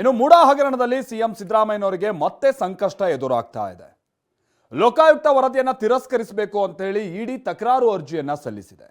ಇನ್ನು ಮೂಡಾ ಹಗರಣದಲ್ಲಿ ಸಿಎಂ ಸಿದ್ದರಾಮಯ್ಯನವರಿಗೆ ಮತ್ತೆ ಸಂಕಷ್ಟ ಎದುರಾಗ್ತಾ ಇದೆ. ಲೋಕಾಯುಕ್ತ ವರದಿಯನ್ನು ತಿರಸ್ಕರಿಸಬೇಕು ಅಂತ ಹೇಳಿ ಇಡಿ ತಕರಾರು ಅರ್ಜಿಯನ್ನ ಸಲ್ಲಿಸಿದೆ.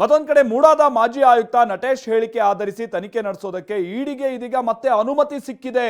ಮತ್ತೊಂದು ಕಡೆ ಮೂಡಾದ ಮಾಜಿ ಆಯುಕ್ತ ನಟೇಶ್ ಹೇಳಿಕೆ ಆಧರಿಸಿ ತನಿಖೆ ನಡೆಸೋದಕ್ಕೆ ಇಡಿಗೆ ಇದೀಗ ಮತ್ತೆ ಅನುಮತಿ ಸಿಕ್ಕಿದೆ.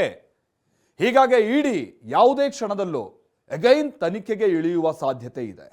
ಹೀಗಾಗಿ ಇಡಿ ಯಾವುದೇ ಕ್ಷಣದಲ್ಲೂ ಅಗೈನ್ ತನಿಖೆಗೆ ಇಳಿಯುವ ಸಾಧ್ಯತೆ ಇದೆ.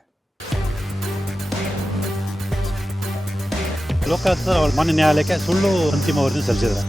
ಲೋಕಾಯುಕ್ತ ಮಾನ್ಯ ನ್ಯಾಯಾಲಯಕ್ಕೆ ಸುಳ್ಳು ಅಂತಿಮ ವರದಿ ಸಲ್ಲಿಸಿದ್ದಾರೆ.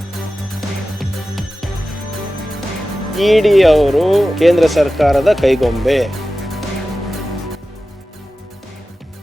ಇಡಿ ಅವರು ಕೇಂದ್ರ ಸರ್ಕಾರದ ಕೈಗೊಂಬೆ.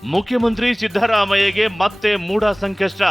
ಮುಖ್ಯಮಂತ್ರಿ ಸಿದ್ದರಾಮಯ್ಯಗೆ ಮತ್ತೆ ಮೂಢ ಸಂಕಷ್ಟ.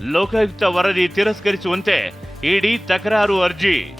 ಲೋಕಾಯುಕ್ತ ವರದಿ ತಿರಸ್ಕರಿಸುವಂತೆ ಇಡಿ ತಕರಾರು ಅರ್ಜಿ.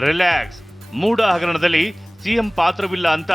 ರಿಲ್ಯಾಕ್ಸ್. ಮೂಡ ಹಗರಣದಲ್ಲಿ ಸಿಎಂ ಪಾತ್ರವಿಲ್ಲ ಅಂತ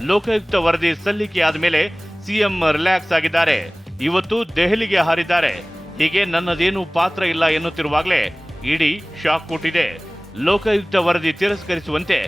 ಲೋಕಾಯುಕ್ತ ವರದಿ ಸಲ್ಲಿಕೆ ಆದಮೇಲೆ ಸಿಎಂ ರಿಲ್ಯಾಕ್ಸ್ ಆಗಿದ್ದಾರೆ. ಇವತ್ತು ದೆಹಲಿಗೆ ಹಾರಿದ್ದಾರೆ. ಹೀಗೆ ನನ್ನದೇನು ಪಾತ್ರ ಇಲ್ಲ ಎನ್ನುತ್ತಿರುವಾಗಲೇ ಇಡೀ ಶಾಕ್ ಕೊಟ್ಟಿದೆ. ಲೋಕಾಯುಕ್ತ ವರದಿ ತಿರಸ್ಕರಿಸುವಂತೆ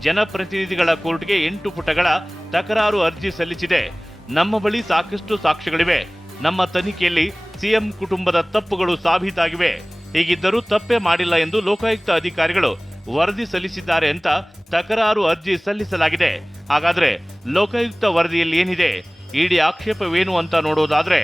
ಜನಪ್ರತಿನಿಧಿಗಳ ಕೋರ್ಟ್ಗೆ ಎಂಟು ಪುಟಗಳ ತಕರಾರು ಅರ್ಜಿ ಸಲ್ಲಿಸಿದೆ. ನಮ್ಮ ಬಳಿ ಸಾಕಷ್ಟು ಸಾಕ್ಷ್ಯಗಳಿವೆ. ನಮ್ಮ ತನಿಖೆಯಲ್ಲಿ ಸಿಎಂ ಕುಟುಂಬದ ತಪ್ಪುಗಳು ಸಾಬೀತಾಗಿವೆ. ಹೀಗಿದ್ದರೂ ತಪ್ಪೇ ಮಾಡಿಲ್ಲ ಎಂದು ಲೋಕಾಯುಕ್ತ ಅಧಿಕಾರಿಗಳು ವರದಿ ಸಲ್ಲಿಸಿದ್ದಾರೆ ಅಂತ ತಕರಾರು ಅರ್ಜಿ ಸಲ್ಲಿಸಲಾಗಿದೆ. ಹಾಗಾದ್ರೆ ಲೋಕಾಯುಕ್ತ ವರದಿಯಲ್ಲಿ ಏನಿದೆ? ಇಡಿ ಆಕ್ಷೇಪವೇನು ಅಂತ ನೋಡೋದಾದ್ರೆ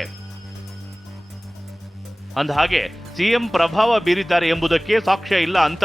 ಅಂದಹಾಗೆ ಸಿಎಂ ಪ್ರಭಾವ ಬೀರಿದ್ದಾರೆ ಎಂಬುದಕ್ಕೆ ಸಾಕ್ಷ್ಯ ಇಲ್ಲ ಅಂತ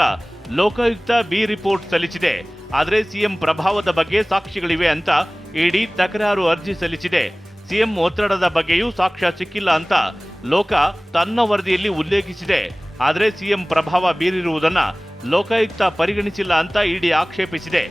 ಲೋಕಾಯುಕ್ತ ಬಿ ರಿಪೋರ್ಟ್ ಸಲ್ಲಿಸಿದೆ. ಆದರೆ ಸಿಎಂ ಪ್ರಭಾವದ ಬಗ್ಗೆ ಸಾಕ್ಷಿಗಳಿವೆ ಅಂತ ಇಡಿ ತಕರಾರು ಅರ್ಜಿ ಸಲ್ಲಿಸಿದೆ. ಸಿಎಂ ಒತ್ತಡದ ಬಗ್ಗೆಯೂ ಸಾಕ್ಷ್ಯ ಸಿಕ್ಕಿಲ್ಲ ಅಂತ ಲೋಕ ತನ್ನ ವರದಿಯಲ್ಲಿ ಉಲ್ಲೇಖಿಸಿದೆ. ಆದರೆ ಸಿಎಂ ಪ್ರಭಾವ ಬೀರಿರುವುದನ್ನ ಲೋಕಾಯುಕ್ತ ಪರಿಗಣಿಸಿಲ್ಲ ಅಂತ ಇಡಿ ಆಕ್ಷೇಪಿಸಿದೆ.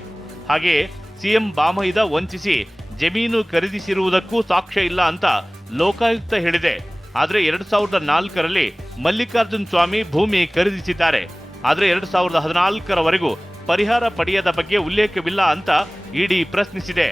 ಹಾಗೆಯೇ ಸಿಎಂ ಬಾಮೈದ ವಂಚಿಸಿ ಜಮೀನು ಖರೀದಿಸಿರುವುದಕ್ಕೂ ಸಾಕ್ಷ್ಯ ಇಲ್ಲ ಅಂತ ಲೋಕಾಯುಕ್ತ ಹೇಳಿದೆ. ಆದರೆ ಎರಡ್ ಸಾವಿರದ ನಾಲ್ಕರಲ್ಲಿ ಮಲ್ಲಿಕಾರ್ಜುನ್ ಸ್ವಾಮಿ ಭೂಮಿ ಖರೀದಿಸಿದ್ದಾರೆ. ಆದರೆ ಎರಡ್ ಸಾವಿರದ ಹದಿನಾಲ್ಕರವರೆಗೂ ಪರಿಹಾರ ಪಡೆಯದ ಬಗ್ಗೆ ಉಲ್ಲೇಖವಿಲ್ಲ ಅಂತ ಇಡಿ ಪ್ರಶ್ನಿಸಿದೆ.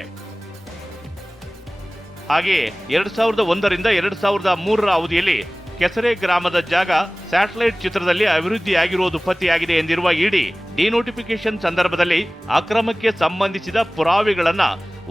ಹಾಗೆಯೇ ಎರಡ್ ಸಾವಿರದ ಒಂದರಿಂದ ಎರಡ್ ಸಾವಿರದ ಮೂರರ ಅವಧಿಯಲ್ಲಿ ಕೆಸರೆ ಗ್ರಾಮದ ಜಾಗ ಸ್ಯಾಟಲೈಟ್ ಚಿತ್ರದಲ್ಲಿ ಅಭಿವೃದ್ಧಿಯಾಗಿರುವುದು ಪತ್ತೆಯಾಗಿದೆ ಎಂದಿರುವ ಇಡಿ ಡಿನೋಟಿಫಿಕೇಶನ್ ಸಂದರ್ಭದಲ್ಲಿ ಅಕ್ರಮಕ್ಕೆ ಸಂಬಂಧಿಸಿದ ಪುರಾವೆಗಳನ್ನ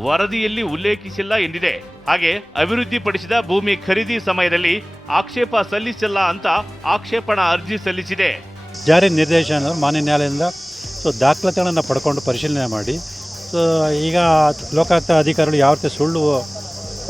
ವರದಿಯಲ್ಲಿ ಉಲ್ಲೇಖಿಸಿಲ್ಲ ಎಂದಿದೆ. ಹಾಗೆ ಅಭಿವೃದ್ಧಿಪಡಿಸಿದ ಭೂಮಿ ಖರೀದಿ ಸಮಯದಲ್ಲಿ ಆಕ್ಷೇಪ ಸಲ್ಲಿಸಿಲ್ಲ ಅಂತ ಆಕ್ಷೇಪಣಾ ಅರ್ಜಿ ಸಲ್ಲಿಸಿದೆ. ಜಾರಿ ನಿರ್ದೇಶನ ಮಾನ್ಯ ನ್ಯಾಯಾಲಯದಿಂದ ಸೊ ದಾಖಲಾತಿಗಳನ್ನು ಪಡ್ಕೊಂಡು ಪರಿಶೀಲನೆ ಮಾಡಿ. ಸೊ ಈಗ ಲೋಕಾಯುಕ್ತ ಅಧಿಕಾರಿಗಳು ಯಾವ ರೀತಿ ಸುಳ್ಳು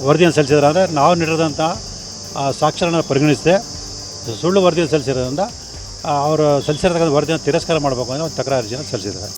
ವರದಿಯನ್ನು ಸಲ್ಲಿಸಿದ್ರೆ ಅಂದರೆ ನಾವು ನೀಡಿದಂಥ ಸಾಕ್ಷ್ಯಗಳನ್ನು ಪರಿಗಣಿಸಿದೆ. ಸುಳ್ಳು ವರದಿಯನ್ನು ಸಲ್ಲಿಸಿರೋದ್ರಿಂದ ಅವರು ಸಲ್ಲಿಸಿರ್ತಕ್ಕಂಥ ವರದಿಯನ್ನು ತಿರಸ್ಕಾರ ಮಾಡಬೇಕು ಅನ್ನೋ ಒಂದು ತಕರಾರು ಅರ್ಜಿಯನ್ನು ಸಲ್ಲಿಸಿದ್ದಾರೆ.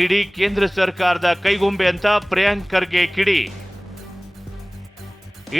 ಇಡಿ ಕೇಂದ್ರ ಸರ್ಕಾರದ ಕೈಗೊಂಬೆ ಅಂತ ಪ್ರಿಯಾಂಕ್ ಖರ್ಗೆ ಕಿಡಿ.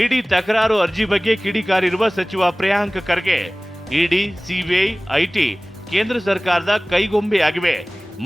ಇಡಿ ತಕರಾರು ಅರ್ಜಿ ಬಗ್ಗೆ ಕಿಡಿಕಾರಿರುವ ಸಚಿವ Priyank Kharge. ED CBI IT ಕೇಂದ್ರ ಸರ್ಕಾರದ ಕೈಗೊಂಬೆ ಆಗಿವೆ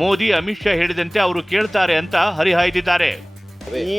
ಮೋದಿ, ಅಮಿತ್ ಶಾ ಹೇಳಿದಂತೆ ಅವರು ಕೇಳ್ತಾರೆ ಅಂತ ಹರಿಹಾಯ್ದಿದ್ದಾರೆ.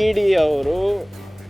ಇಡಿ ಅವರು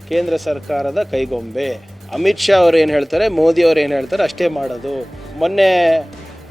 ಕೇಂದ್ರ ಸರ್ಕಾರದ ಕೈಗೊಂಬೆ. ಅಮಿತ್ ಶಾ ಅವ್ರು ಏನು ಹೇಳ್ತಾರೆ, ಮೋದಿ ಅವ್ರು ಏನು ಹೇಳ್ತಾರೆ, ಅಷ್ಟೇ ಮಾಡೋದು. ಮೊನ್ನೆ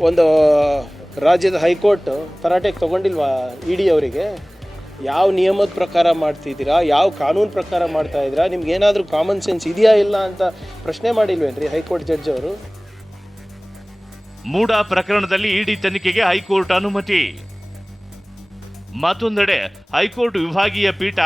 ಒಂದು ರಾಜ್ಯದ ಹೈಕೋರ್ಟ್ ತರಾಟೆಗೆ ತಗೊಂಡಿಲ್ವಾ ಇಡಿ ಅವರಿಗೆ? ಯಾವ ನಿಯಮದ ಪ್ರಕಾರ ಮಾಡ್ತಿದ್ದೀರಾ? ಯಾವ ಕಾನೂನು ಪ್ರಕಾರ ಮಾಡ್ತಾ ಇದ್ದೀರಾ? ನಿಮ್ಗೆ ಏನಾದರೂ ಕಾಮನ್ ಸೆನ್ಸ್ ಇದೆಯಾ ಇಲ್ಲ ಅಂತ ಪ್ರಶ್ನೆ ಮಾಡಿಲ್ವೇನ್ರಿ ಹೈಕೋರ್ಟ್ ಜಡ್ಜ್ ಅವರು? ಮೂಡ ಪ್ರಕರಣದಲ್ಲಿ ಇಡಿ ತನಿಖೆಗೆ ಹೈಕೋರ್ಟ್ ಅನುಮತಿ. ಮತ್ತೊಂದೆಡೆ ಹೈಕೋರ್ಟ್ ವಿಭಾಗೀಯ ಪೀಠ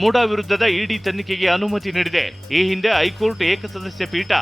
ಮೂಡ ವಿರುದ್ಧದ ಇಡಿ ತನಿಖೆಗೆ ಅನುಮತಿ ನೀಡಿದೆ. ಈ ಹಿಂದೆ ಹೈಕೋರ್ಟ್ ಏಕಸದಸ್ಯ ಪೀಠ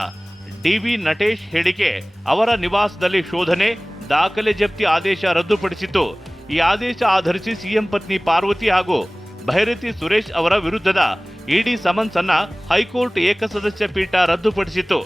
ಡಿವಿ ನಟೇಶ್ ಹೇಳಿಕೆ ಅವರ ನಿವಾಸದಲ್ಲಿ ಶೋಧನೆ ದಾಖಲೆ ಜಪ್ತಿ ಆದೇಶ ರದ್ದುಪಡಿಸಿತ್ತು. ಈ ಆದೇಶ ಆಧರಿಸಿ ಸಿಎಂ ಪತ್ನಿ ಪಾರ್ವತಿ ಹಾಗೂ ಭೈರತಿ ಸುರೇಶ್ ಅವರ ವಿರುದ್ಧದ ಇಡಿ ಸಮನ್ಸ್ ಅನ್ನ ಹೈಕೋರ್ಟ್ ಏಕಸದಸ್ಯ ಪೀಠ ರದ್ದುಪಡಿಸಿತ್ತು.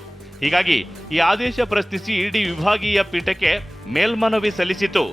ಹೀಗಾಗಿ ಈ ಆದೇಶ ಪ್ರಶ್ನಿಸಿ ಇಡಿ ವಿಭಾಗೀಯ ಪೀಠಕ್ಕೆ ಮೇಲ್ಮನವಿ ಸಲ್ಲಿಸಿತು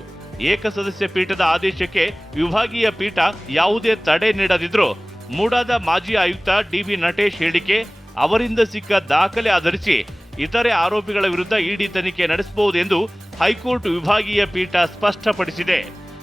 ಏಕಸದಸ್ಯ ಪೀಠದ ಆದೇಶಕ್ಕೆ ವಿಭಾಗೀಯ ಪೀಠ ಯಾವುದೇ ತಡೆ ನೀಡದಿದ್ರು ಮೂಡಾದ ಮಾಜಿ ಆಯುಕ್ತ ಡಿಬಿ ನಟೇಶ್ ಹೇಳಿಕೆ, ಅವರಿಂದ ಸಿಕ್ಕ ದಾಖಲೆ ಆಧರಿಸಿ ಇತರೆ ಆರೋಪಿಗಳ ವಿರುದ್ಧ ಇಡಿ ತನಿಖೆ ನಡೆಸಬಹುದು ಎಂದು ಹೈಕೋರ್ಟ್ ವಿಭಾಗೀಯ ಪೀಠ ಸ್ಪಷ್ಟಪಡಿಸಿದೆ.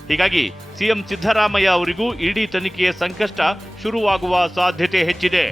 ಹೀಗಾಗಿ ಸಿಎಂ ಸಿದ್ದರಾಮಯ್ಯ ಅವರಿಗೂ ಇಡಿ ತನಿಖೆಯ ಸಂಕಷ್ಟ ಶುರುವಾಗುವ ಸಾಧ್ಯತೆ ಹೆಚ್ಚಿದೆ.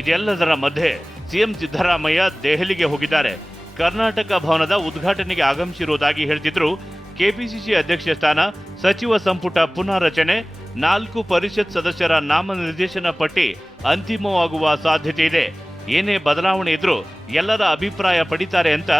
ಇದೆಲ್ಲದರ ಮಧ್ಯೆ ಸಿಎಂ ಸಿದ್ದರಾಮಯ್ಯ ದೆಹಲಿಗೆ ಹೋಗಿದ್ದಾರೆ. ಕರ್ನಾಟಕ ಭವನದ ಉದ್ಘಾಟನೆಗೆ ಆಗಮಿಸಿರುವುದಾಗಿ ಹೇಳ್ತಿದ್ರು ಕೆಪಿಸಿಸಿ ಅಧ್ಯಕ್ಷ ಸ್ಥಾನ ಸಚಿವ ಸಂಪುಟ ಪುನಾರಚನೆ, ನಾಲ್ಕು ಪರಿಷತ್ ಸದಸ್ಯರ ನಾಮನಿರ್ದೇಶನ ಪಟ್ಟಿ ಅಂತಿಮವಾಗುವ ಸಾಧ್ಯತೆ ಇದೆ. ಏನೇ ಬದಲಾವಣೆ ಇದ್ರೂ ಎಲ್ಲರ ಅಭಿಪ್ರಾಯ ಪಡಿತಾರೆ ಅಂತ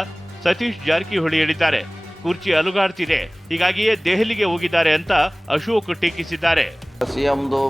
ಸತೀಶ್ ಜಾರಕಿಹೊಳಿ ಹೇಳಿದ್ದಾರೆ. ಕುರ್ಚಿ ಅಲುಗಾಡ್ತಿದೆ. ಹೀಗಾಗಿಯೇ ದೆಹಲಿಗೆ ಹೋಗಿದ್ದಾರೆ ಅಂತ ಅಶೋಕ್ ಟೀಕಿಸಿದ್ದಾರೆ. ಸಿಎಂದು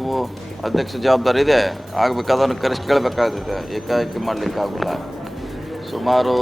ಅಧ್ಯಕ್ಷ ಜವಾಬ್ದಾರಿ ಇದೆ. ಆಗಬೇಕಾದ್ರೂ ಕರೆಸ್ಟ್ ಕೇಳಬೇಕಾಗಿದೆ ಏಕಾಏಕಿ ಮಾಡಲಿಕ್ಕೆ ಆಗೋಲ್ಲ. ಸುಮಾರು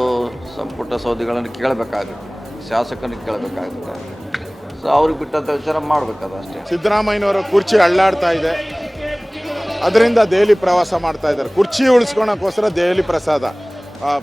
ಸಂಪುಟ ಸೌದಿಗಳನ್ನು ಕೇಳಬೇಕಾಗುತ್ತೆ. ಶಾಸಕನಿಗೆ ಕೇಳಬೇಕಾಗುತ್ತೆ. ಸೊ ಅವ್ರಿಗೆ ಬಿಟ್ಟಂಥ ವಿಚಾರ ಮಾಡಬೇಕದು ಅಷ್ಟೇ. ಸಿದ್ದರಾಮಯ್ಯನವರ ಕುರ್ಚಿ ಅಳ್ಳಾಡ್ತಾ ಇದೆ. ಅದರಿಂದ ದೆಹಲಿ ಪ್ರವಾಸ ಮಾಡ್ತಾ ಇದ್ದಾರೆ. ಕುರ್ಚಿ ಉಳಿಸ್ಕೊಳಕ್ಕೋಸ್ಕರ ದೆಹಲಿ ಪ್ರಸಾದ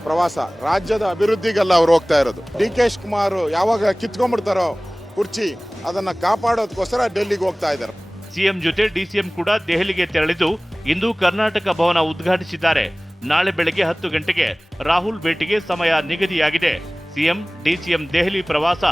ಪ್ರವಾಸ. ರಾಜ್ಯದ ಅಭಿವೃದ್ಧಿಗೆಲ್ಲ ಅವ್ರು ಹೋಗ್ತಾ ಇರೋದು. ಡಿ ಕೆ ಶಿವಕುಮಾರ್ ಯಾವಾಗ ಕಿತ್ಕೊಂಡ್ಬಿಡ್ತಾರೋ ಕುರ್ಚಿ, ಅದನ್ನು ಕಾಪಾಡೋದಕ್ಕೋಸ್ಕರ ಡೆಲ್ಲಿಗೆ ಹೋಗ್ತಾ ಇದ್ದಾರೆ. ಸಿಎಂ ಜೊತೆ ಡಿಸಿಎಂ ಕೂಡ ದೆಹಲಿಗೆ ತೆರಳಿದ್ದು ಇಂದು ಕರ್ನಾಟಕ ಭವನ ಉದ್ಘಾಟಿಸಿದ್ದಾರೆ. ನಾಳೆ ಬೆಳಗ್ಗೆ ಹತ್ತು ಗಂಟೆಗೆ ರಾಹುಲ್ ಭೇಟಿಗೆ ಸಮಯ ನಿಗದಿಯಾಗಿದೆ. ಸಿಎಂ ಡಿಸಿಎಂ ದೆಹಲಿ ಪ್ರವಾಸ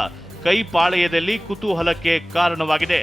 ಕೈ ಪಾಳೆಯದಲ್ಲಿ ಕುತೂಹಲಕ್ಕೆ ಕಾರಣವಾಗಿದೆ.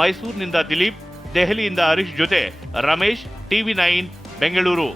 ಮೈಸೂರಿನಿಂದ ದಿಲೀಪ್ ದೆಹಲಿಯಿಂದ ಹರೀಶ್ ಜೊತೆ ರಮೇಶ್ ಟಿವಿ ನೈನ್ ಬೆಂಗಳೂರು.